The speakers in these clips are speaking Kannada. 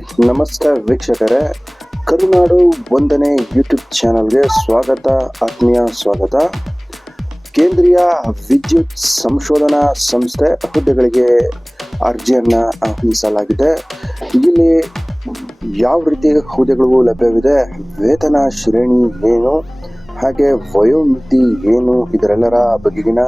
ನಮಸ್ಕಾರ ವೀಕ್ಷಕರೇ. ಕರುನಾಡು ಒಂದನೇ ಯೂಟ್ಯೂಬ್ ಚಾನಲ್ಗೆ ಸ್ವಾಗತ, ಆತ್ಮೀಯ ಸ್ವಾಗತ. ಕೇಂದ್ರೀಯ ವಿದ್ಯುತ್ ಸಂಶೋಧನಾ ಸಂಸ್ಥೆ ಹುದ್ದೆಗಳಿಗೆ ಅರ್ಜಿಯನ್ನು ಆಹ್ವಾನಿಸಲಾಗಿದೆ ಇಲ್ಲಿ ಯಾವ ರೀತಿ ಹುದ್ದೆಗಳು ಲಭ್ಯವಿದೆ, ವೇತನ ಶ್ರೇಣಿ ಏನು, ಹಾಗೆ ವಯೋಮಿತಿ ಏನು, ಇದರೆಲ್ಲರ ಬಗೆಗಿನ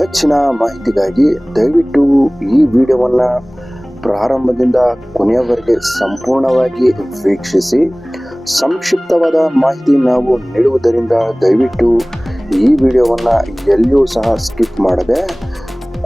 ಹೆಚ್ಚಿನ ಮಾಹಿತಿಗಾಗಿ ದಯವಿಟ್ಟು ಈ ವಿಡಿಯೋವನ್ನು ಪ್ರಾರಂಭದಿಂದ ಕೊನೆಯವರೆಗೆ ಸಂಪೂರ್ಣವಾಗಿ ವೀಕ್ಷಿಸಿ, ಸಂಕ್ಷಿಪ್ತವಾದ ಮಾಹಿತಿ ನಾವು ನೀಡುವುದರಿಂದ ದಯವಿಟ್ಟು ಈ ವಿಡಿಯೋವನ್ನು ಎಲ್ಲಿಯೂ ಸಹ ಸ್ಕಿಪ್ ಮಾಡದೆ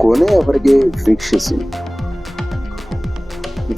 ಕೊನೆಯವರೆಗೆ ವೀಕ್ಷಿಸಿ.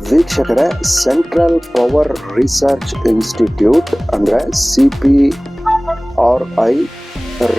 ವೀಕ್ಷಕರೇ, ಸೆಂಟ್ರಲ್ ಪವರ್ ರಿಸರ್ಚ್ ಇನ್ಸ್ಟಿಟ್ಯೂಟ್ ಅಂದರೆ C P R I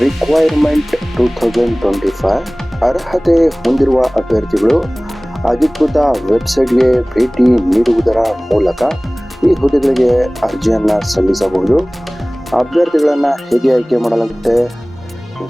requirement two thousand twenty five ಅರ್ಹತೆ ಹೊಂದಿರುವ ಅಭ್ಯರ್ಥಿಗಳು ಅಧಿಕೃತ ವೆಬ್ಸೈಟ್ಗೆ ಭೇಟಿ ನೀಡುವುದರ ಮೂಲಕ ಈ ಹುದ್ದೆಗಳಿಗೆ ಅರ್ಜಿಯನ್ನು ಸಲ್ಲಿಸಬಹುದು. ಅಭ್ಯರ್ಥಿಗಳನ್ನು ಹೇಗೆ ಆಯ್ಕೆ ಮಾಡಲಾಗುತ್ತೆ?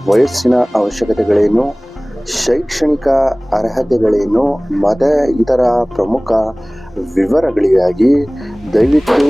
ವಯಸ್ಸಿನ ಅವಶ್ಯಕತೆಗಳೇನು? ಶೈಕ್ಷಣಿಕ ಅರ್ಹತೆಗಳೇನು? ಮತ್ತು ಇತರ ಪ್ರಮುಖ ವಿವರಗಳಿಗಾಗಿ ದಯವಿಟ್ಟು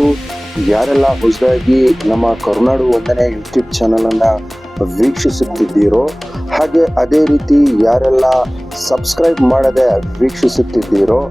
ಯಾರೆಲ್ಲ ಹೊಸದಾಗಿ ನಮ್ಮ ಕರುನಾಡು ಒಂದನೇ ಯೂಟ್ಯೂಬ್ ಚಾನಲನ್ನು ವೀಕ್ಷಿಸುತ್ತಿದ್ದೀರೋ ಹಾಗೆ ಅದೇ ರೀತಿ ಯಾರೆಲ್ಲ ಸಬ್ಸ್ಕ್ರೈಬ್ ಮಾಡದೆ ವೀಕ್ಷಿಸುತ್ತಿದ್ದೀರೋ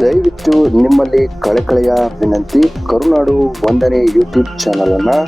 ದಯವಿಟ್ಟು ನಿಮ್ಮಲ್ಲಿ ಕಳಕಳೆಯ ವಿನಂತಿ. ಕರುನಾಡು ಒಂದನೇ ಯೂಟ್ಯೂಬ್ ಚಾನಲನ್ನು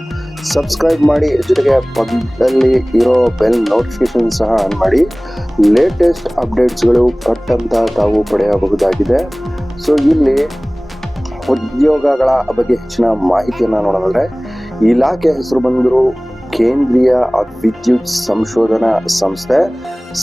ಸಬ್ಸ್ಕ್ರೈಬ್ ಮಾಡಿ, ಜೊತೆಗೆ ಪಕ್ಕದಲ್ಲಿ ಇರೋ ಬೆಲ್ ನೋಟಿಫಿಕೇಶನ್ ಸಹ ಆನ್ ಮಾಡಿ. ಲೇಟೆಸ್ಟ್ ಅಪ್ಡೇಟ್ಸ್ಗಳು ಪಟ್ಟಂತ ತಾವು ಪಡೆಯಬಹುದಾಗಿದೆ. ಸೊ, ಇಲ್ಲಿ ಉದ್ಯೋಗಗಳ ಬಗ್ಗೆ ಹೆಚ್ಚಿನ ಮಾಹಿತಿಯನ್ನು ನೋಡೋದಾದ್ರೆ, ಇಲಾಖೆ ಹೆಸರು ಬಂದರು ಕೇಂದ್ರೀಯ ವಿದ್ಯುತ್ ಸಂಶೋಧನಾ ಸಂಸ್ಥೆ,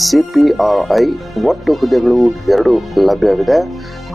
ಸಿ ಪಿ ಆರ್ ಐ, ಒಟ್ಟು ಹುದ್ದೆಗಳು ಎರಡು ಲಭ್ಯವಿದೆ.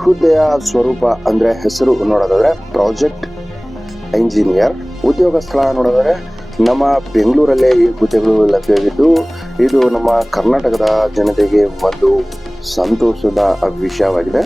ಹುದ್ದೆಯ ಸ್ವರೂಪ ಅಂದರೆ ಹೆಸರು ನೋಡೋದಾದ್ರೆ ಪ್ರಾಜೆಕ್ಟ್ ಇಂಜಿನಿಯರ್. ಉದ್ಯೋಗ ಸ್ಥಳ ನೋಡೋದಾದ್ರೆ ನಮ್ಮ ಬೆಂಗಳೂರಲ್ಲೇ ಈ ಹುದ್ದೆಗಳು ಲಭ್ಯವಿದ್ದು, ಇದು ನಮ್ಮ ಕರ್ನಾಟಕದ ಜನತೆಗೆ ಒಂದು ಸಂತೋಷದ ವಿಷಯವಾಗಿದೆ.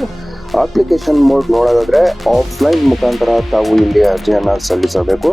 ಅಪ್ಲಿಕೇಶನ್ ಮೋಡ್ ನೋಡೋದಾದ್ರೆ ಆಫ್ಲೈನ್ ಮುಖಾಂತರ ತಾವು ಇಲ್ಲಿ ಅರ್ಜಿಯನ್ನು ಸಲ್ಲಿಸಬೇಕು.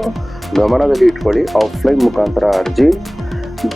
ಗಮನದಲ್ಲಿ ಇಟ್ಕೊಳ್ಳಿ. ಆಫ್ಲೈನ್ ಮುಖಾಂತರ ಅರ್ಜಿ.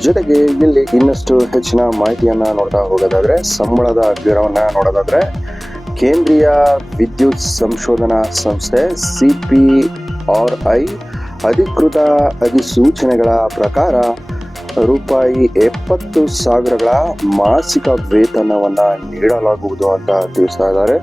ಜೊತೆಗೆ ಇಲ್ಲಿ ಇನ್ನಷ್ಟು ಹೆಚ್ಚಿನ ಮಾಹಿತಿಯನ್ನ ನೋಡ್ತಾ ಹೋಗೋದಾದ್ರೆ, ಸಂಬಳದ ವಿವರವನ್ನ ನೋಡೋದಾದ್ರೆ, ಕೇಂದ್ರೀಯ ವಿದ್ಯುತ್ ಸಂಶೋಧನಾ ಸಂಸ್ಥೆ ಸಿ ಪಿ ಆರ್ ಐ ಅಧಿಕೃತ ಅಧಿಸೂಚನೆಗಳ ಪ್ರಕಾರ ರೂಪಾಯಿ ಎಪ್ಪತ್ತು ಸಾವಿರಗಳ ಮಾಸಿಕ ವೇತನವನ್ನ ನೀಡಲಾಗುವುದು ಅಂತ ತಿಳಿಸ್ತಾ ಇದ್ದಾರೆ.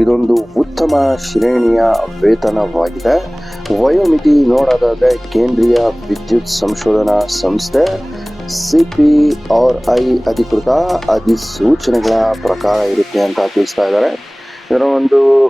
ಇದೊಂದು ಉತ್ತಮ ಶ್ರೇಣಿಯ ವೇತನವಾಗಿದೆ. ವಯೋಮಿತಿ ನೋಡೋದಾದ್ರೆ ಕೇಂದ್ರೀಯ ವಿದ್ಯುತ್ ಸಂಶೋಧನಾ ಸಂಸ್ಥೆ, ಸಿ ಪಿ ಆರ್ ಐ ಅಧಿಕೃತ ಅಧಿಸೂಚನೆಗಳ ಪ್ರಕಾರ ಇರುತ್ತೆ ಅಂತ ತಿಳಿಸ್ತಾ ಇದ್ದಾರೆ. ಇದರ ಒಂದು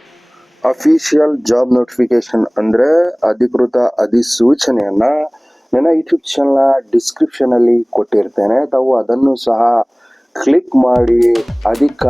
ಅಫಿಷಿಯಲ್ ಜಾಬ್ ನೋಟಿಫಿಕೇಶನ್ ಅಂದರೆ ಅಧಿಕೃತ ಅಧಿಸೂಚನೆಯನ್ನ ನನ್ನ ಯೂಟ್ಯೂಬ್ ಚಾನಲ್ ಡಿಸ್ಕ್ರಿಪ್ಷನ್ ಅಲ್ಲಿ ಕೊಟ್ಟಿರ್ತೇನೆ. ತಾವು ಅದನ್ನು ಸಹ ಕ್ಲಿಕ್ ಮಾಡಿ ಅಧಿಕ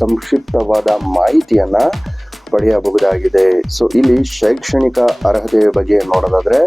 ಸಂಕ್ಷಿಪ್ತವಾದ ಮಾಹಿತಿಯನ್ನ ಪಡೆಯಬಹುದಾಗಿದೆ. ಸೊ ಇಲ್ಲಿ ಶೈಕ್ಷಣಿಕ ಅರ್ಹತೆಯ ಬಗ್ಗೆ ನೋಡೋದಾದರೆ,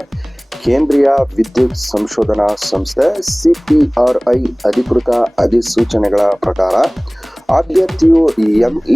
ಕೇಂದ್ರೀಯ ವಿದ್ಯುತ್ ಸಂಶೋಧನಾ ಸಂಸ್ಥೆ ಸಿ ಪಿ ಆರ್ ಐ ಅಧಿಕೃತ ಅಧಿಸೂಚನೆಗಳ ಪ್ರಕಾರ ಅಭ್ಯರ್ಥಿಯು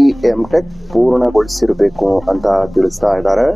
ಇ ಎಂ ಟೆಕ್ ಪೂರ್ಣಗೊಳಿಸಿರಬೇಕು ಅಂತ ತಿಳಿಸ್ತಾ ಇದ್ದಾರೆ.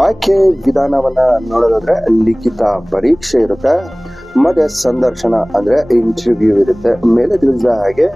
ಆಯ್ಕೆ ವಿಧಾನವನ್ನ ನೋಡೋದಾದ್ರೆ ಲಿಖಿತ ಪರೀಕ್ಷೆ ಇರುತ್ತೆ. ಮತ್ತೆ ಸಂದರ್ಶನ ಅಂದ್ರೆ ಇಂಟರ್ವ್ಯೂ ಇರುತ್ತೆ. ಮೇಲೆ ತಿಳಿಸಿದ ಹಾಗೆ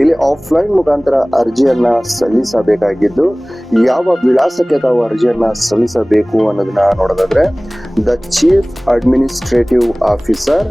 ಇಲ್ಲಿ ಆಫ್ಲೈನ್ ಮುಖಾಂತರ ಅರ್ಜಿಯನ್ನ ಸಲ್ಲಿಸಬೇಕಾಗಿದ್ದು, ಯಾವ ವಿಳಾಸಕ್ಕೆ ತಾವು ಅರ್ಜಿಯನ್ನ ಸಲ್ಲಿಸಬೇಕು ಅನ್ನೋದನ್ನ ನೋಡೋದಾದ್ರೆ the chief administrative officer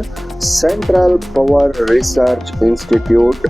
central power research institute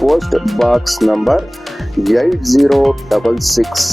post box number eight zero double six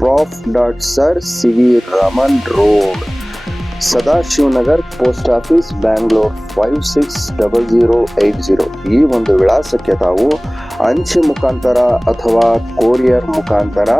prof dot sir C V Raman road Sadashivanagar post office Bangalore five six double zero eight zero ಈ ಒಂದು ವಿಳಾಸಕ್ಕೆ ತಾವು ಅಂಚೆ ಮುಖಾಂತರ ಅಥವಾ ಕೊರಿಯರ್ ಮುಖಾಂತರ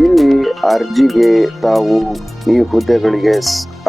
ಇಲ್ಲಿ ಅರ್ಜಿಗೆ ತಾವು ಈ ಹುದ್ದೆಗಳಿಗೆ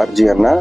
ಅರ್ಜಿಯನ್ನು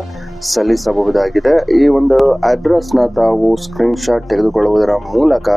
ಸಲ್ಲಿಸಬಹುದಾಗಿದೆ. ಈ ಒಂದು ಅಡ್ರೆಸ್ನ ತಾವು ಸ್ಕ್ರೀನ್ಶಾಟ್ ತೆಗೆದುಕೊಳ್ಳುವುದರ ಮೂಲಕ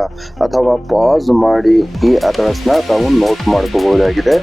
ಅಥವಾ ಪಾಸ್ ಮಾಡಿ ಈ ಅಡ್ರೆಸ್ನ ತಾವು ನೋಟ್ ಮಾಡ್ಕೋಬಹುದಾಗಿದೆ.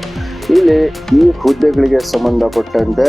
ಇಲ್ಲಿ ಈ ಹುದ್ದೆಗಳಿಗೆ ಸಂಬಂಧಪಟ್ಟಂತೆ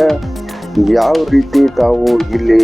ಯಾವ ರೀತಿ ತಾವು ಇಲ್ಲಿ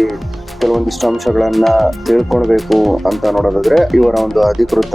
ಕೆಲವೊಂದಿಷ್ಟು ಅಂಶಗಳನ್ನ ತಿಳ್ಕೊಳ್ಬೇಕು ಅಂತ ನೋಡೋದಾದ್ರೆ ಇವರ ಒಂದು ಅಧಿಕೃತ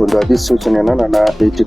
ಒಂದು ಅಧಿಸೂಚನೆಯನ್ನು ನನ್ನ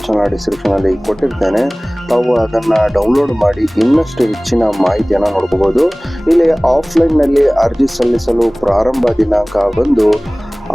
ಚಾನಲ್ ಡಿಸ್ಕ್ರಿಪ್ಷನ್ ಅಲ್ಲಿ ಕೊಟ್ಟಿರ್ತೇನೆ. ತಾವು ಅದನ್ನ ಡೌನ್ಲೋಡ್ ಮಾಡಿ ಇನ್ನಷ್ಟು ಹೆಚ್ಚಿನ ಮಾಹಿತಿಯನ್ನು ನೋಡ್ಕೋಬಹುದು ಇಲ್ಲಿ ಆಫ್ಲೈನ್ನಲ್ಲಿ ಅರ್ಜಿ ಸಲ್ಲಿಸಲು ಪ್ರಾರಂಭ ದಿನಾಂಕ ಬಂದು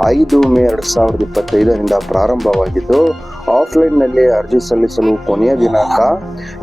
ಐದು ಮೇ ಎರಡ್ ಸಾವಿರದ ಇಪ್ಪತ್ತೈದರಿಂದ ಪ್ರಾರಂಭವಾಗಿದ್ದು ಆಫ್ಲೈನ್ನಲ್ಲಿ ಅರ್ಜಿ ಸಲ್ಲಿಸಲು ಕೊನೆಯ ದಿನಾಂಕ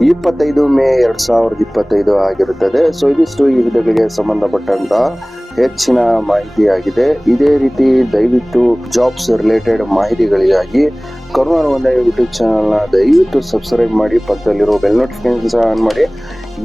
ಇಪ್ಪತ್ತೈದು ಮೇ ಎರಡ್ ಸಾವಿರದ ಇಪ್ಪತ್ತೈದು ಆಗಿರುತ್ತದೆ. ಸೊ, ಇದಿಷ್ಟು ಈ ವಿಧಗಳಿಗೆ ಸಂಬಂಧಪಟ್ಟಂತ ಹೆಚ್ಚಿನ ಮಾಹಿತಿಯಾಗಿದೆ. ಇದೇ ರೀತಿ ದಯವಿಟ್ಟು ಜಾಬ್ಸ್ ರಿಲೇಟೆಡ್ ಮಾಹಿತಿಗಳಿಗಾಗಿ ಕರುಣಾ ಒಂದ ಯೂಟ್ಯೂಬ್ ಚಾನಲ್ನ ದಯವಿಟ್ಟು ಸಬ್ಸ್ಕ್ರೈಬ್ ಮಾಡಿ, ಪಕ್ಕದಲ್ಲಿರೋ ಬೆಲ್ ನೋಟಿಫಿಕೇಶನ್ ಆನ್ ಮಾಡಿ.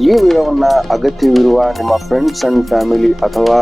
ಈ ವಿಡಿಯೋವನ್ನ ಅಗತ್ಯವಿರುವ ನಿಮ್ಮ ಫ್ರೆಂಡ್ಸ್ ಅಂಡ್ ಫ್ಯಾಮಿಲಿ ಅಥವಾ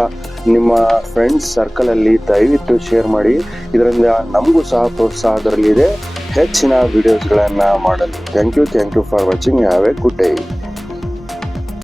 ನಿಮ್ಮ ಫ್ರೆಂಡ್ಸ್ ಸರ್ಕಲ್ ಅಲ್ಲಿ ದಯವಿಟ್ಟು ಶೇರ್ ಮಾಡಿ. ಇದರಿಂದ ನಮಗೂ ಸಹ ಪ್ರೋತ್ಸಾಹ ದೊರಲಿದೆ ಹೆಚ್ಚಿನ ವಿಡಿಯೋಸ್ಗಳನ್ನು ಮಾಡಲು. Thank you thank you for watching have a good day